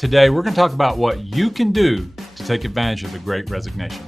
Today, we're going to talk about what you can do to take advantage of the great resignation.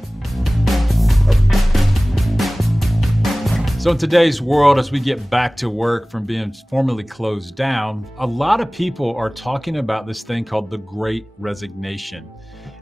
So, in today's world, as we get back to work from being formally closed down, a lot of people are talking about this thing called the great resignation.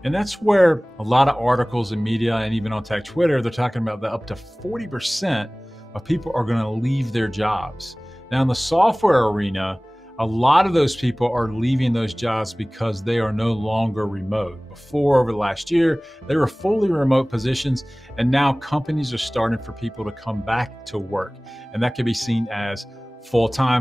And that's where a lot of articles in media and even on tech Twitter, they're talking about that up to 40% of people are going to leave their jobs. Now, in the software arena, a lot of those people are leaving those jobs because they are no longer remote. Before, over the last year, they were fully remote positions, and now companies are starting for people to come back to work. And that can be seen as full time,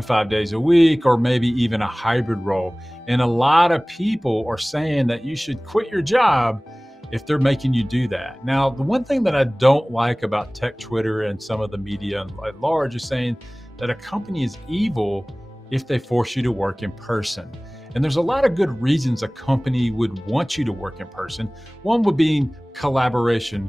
five days a week, or maybe even a hybrid role. And a lot of people are saying that you should quit your job if they're making you do that. Now, the one thing that I don't like about tech Twitter and some of the media at large is saying that a company is evil if they force you to work in person. And there's a lot of good reasons a company would want you to work in person. One would be collaboration.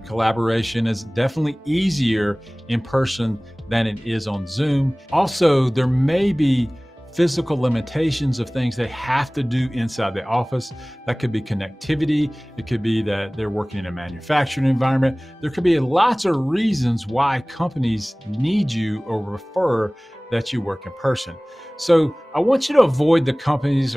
Collaboration is definitely easier in person than it is on Zoom. Also, there may be physical limitations of things they have to do inside the office. That could be connectivity. It could be that they're working in a manufacturing environment. There could be lots of reasons why companies need you or refer that you work in person. So I want you to avoid the companies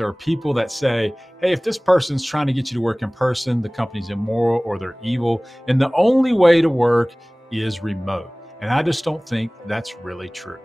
or people that say, hey, if this person's trying to get you to work in person, the company's immoral or they're evil. And the only way to work is remote. And I just don't think that's really true.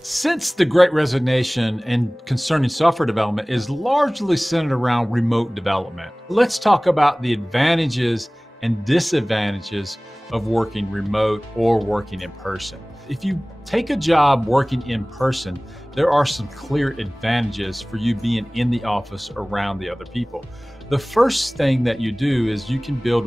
Since the great resignation and concerning software development is largely centered around remote development, let's talk about the advantages and disadvantages of working remote or working in person. If you take a job working in person, there are some clear advantages for you being in the office around the other people. The first thing that you do is you can build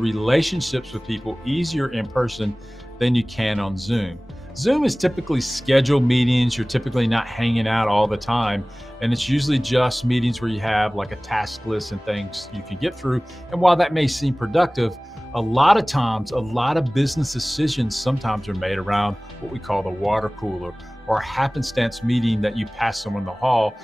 relationships with people easier in person than you can on Zoom. Zoom is typically scheduled meetings. You're typically not hanging out all the time. And it's usually just meetings where you have like a task list and things you can get through. And while that may seem productive, a lot of times, a lot of business decisions sometimes are made around what we call the water cooler or a happenstance meeting that you pass someone in the hall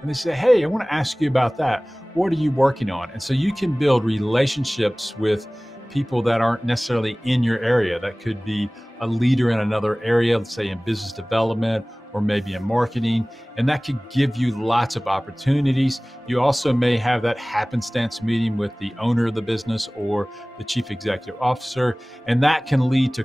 and they say, Hey, I want to ask you about that. What are you working on? And so you can build relationships with people that aren't necessarily in your area. That could be a leader in another area, let's say in business development or maybe in marketing, and that could give you lots of opportunities. You also may have that happenstance meeting with the owner of the business or the chief executive officer, and that can lead to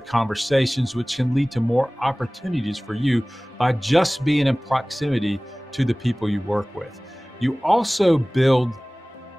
conversations, which can lead to more opportunities for you by just being in proximity to the people you work with. You also build,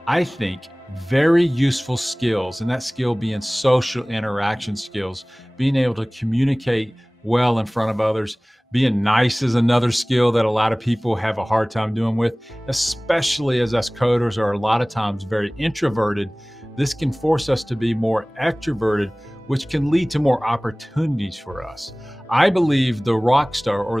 I think, very useful skills, and that skill being social interaction skills, being able to communicate well in front of others. Being nice is another skill that a lot of people have a hard time doing with, especially as us coders are a lot of times very introverted. This can force us to be more extroverted, which can lead to more opportunities for us. I believe the rock star or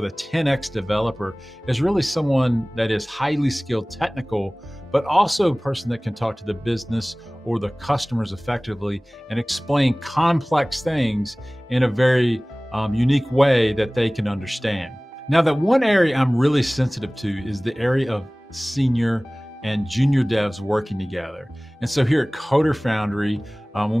the 10x developer is really someone that is highly skilled technical but also a person that can talk to the business or the customers effectively and explain complex things in a very um, unique way that they can understand. Now, that one area I'm really sensitive to is the area of senior and junior devs working together. And so here at Coder Foundry, um, when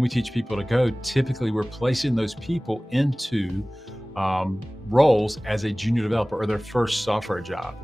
we teach people to code, typically we're placing those people into um, roles as a junior developer or their first software job.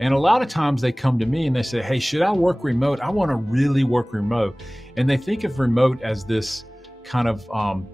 And a lot of times they come to me and they say, Hey, should I work remote? I want to really work remote. And they think of remote as this kind of um,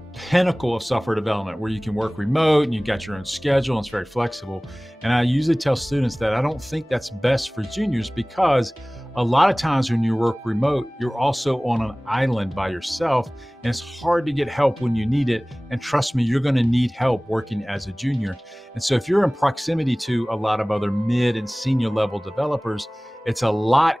pinnacle of software development where you can work remote and you've got your own schedule and it's very flexible. And I usually tell students that I don't think that's best for juniors because a lot of times when you work remote, you're also on an island by yourself, and it's hard to get help when you need it. And trust me, you're going to need help working as a junior. And so, if you're in proximity to a lot of other mid and senior level developers, it's a lot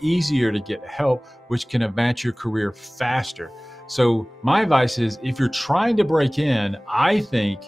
easier to get help, which can advance your career faster. So, my advice is if you're trying to break in, I think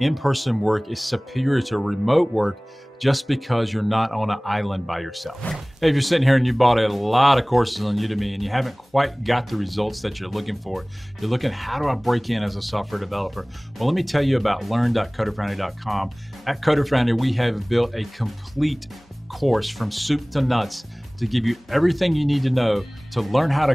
in person work is superior to remote work just because you're not on an island by yourself. Hey, if you're sitting here and you bought a lot of courses on Udemy and you haven't quite got the results that you're looking for, you're looking, how do I break in as a software developer? Well, let me tell you about learn.coderfoundry.com. At Coder Foundry, we have built a complete course from soup to nuts to give you everything you need to know to learn how to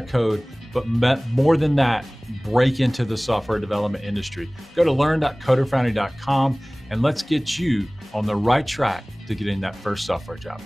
code, but more than that, break into the software development industry. Go to learn.coderfoundry.com and let's get you on the right track to getting that first software job.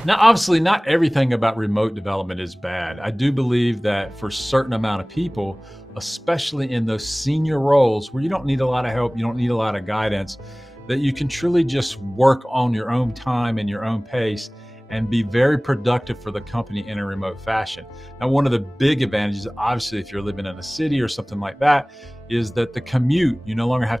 Now, obviously, not everything about remote development is bad. I do believe that for a certain amount of people, especially in those senior roles where you don't need a lot of help, you don't need a lot of guidance, that you can truly just work on your own time and your own pace and be very productive for the company in a remote fashion. Now, one of the big advantages, obviously, if you're living in a city or something like that, is that the commute, you no longer have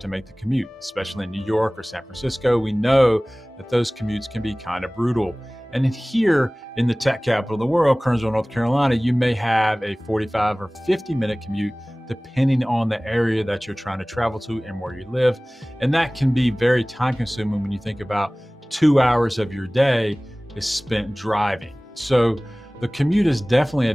to make the commute, especially in New York or San Francisco. We know that those commutes can be kind of brutal. And here in the tech capital of the world, Kernersville, North Carolina, you may have a 45 or 50 minute commute depending on the area that you're trying to travel to and where you live. And that can be very time consuming when you think about two hours of your day is spent driving. So the commute is definitely a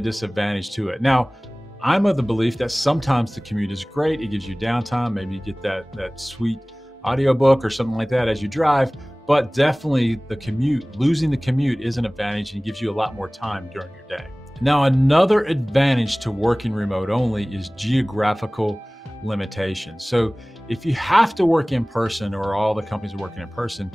disadvantage to it. Now, I'm of the belief that sometimes the commute is great. It gives you downtime. Maybe you get that, that sweet audiobook or something like that as you drive. But definitely the commute, losing the commute is an advantage and gives you a lot more time during your day. Now, another advantage to working remote only is geographical limitations. So if you have to work in person or all the companies are working in person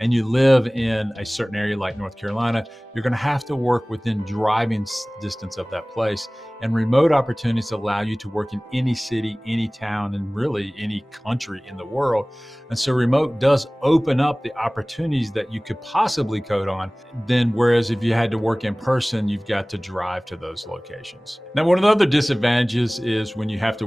and you live in a certain area like North Carolina, you're going to have to work within driving distance of that place. And remote opportunities allow you to work in any city, any town, and really any country in the world. And so remote does open up the opportunities that you could possibly code on. Then, whereas if you had to work in person, you've got to drive to those locations. Now, one of the other disadvantages is when you have to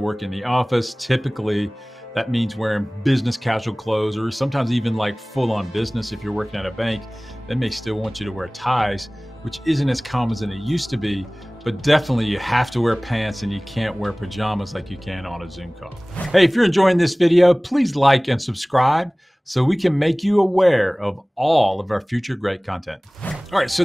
work in the office, typically that means wearing business casual clothes or sometimes even like full on business. If you're working at a bank, they may still want you to wear ties, which isn't as common as it used to be. But definitely you have to wear pants and you can't wear pajamas like you can on a Zoom call. Hey, if you're enjoying this video, please like and subscribe so we can make you aware of all of our future great content. All right, so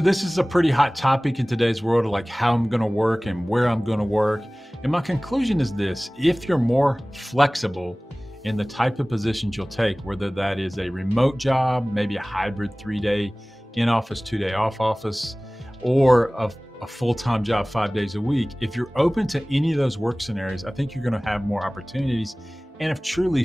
this is a pretty hot topic in today's world of like how I'm gonna work and where I'm gonna work. And my conclusion is this, if you're more flexible in the type of positions you'll take, whether that is a remote job, maybe a hybrid three day in office, two day off office, or a, a full time job five days a week. If you're open to any of those work scenarios, I think you're going to have more opportunities. And if truly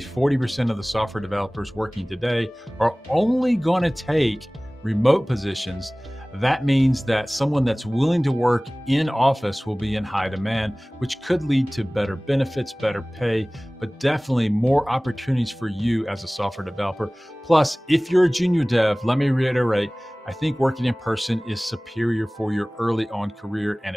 40% of the software developers working today are only going to take remote positions, that means that someone that's willing to work in office will be in high demand, which could lead to better benefits, better pay, but definitely more opportunities for you as a software developer. Plus, if you're a junior dev, let me reiterate, I think working in person is superior for your early on career and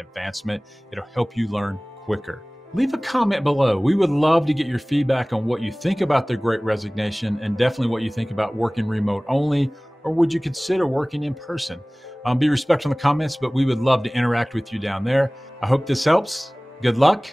advancement. It'll help you learn quicker. Leave a comment below. We would love to get your feedback on what you think about the great resignation and definitely what you think about working remote only, or would you consider working in person? Um, be respectful in the comments, but we would love to interact with you down there. I hope this helps. Good luck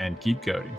and keep coding.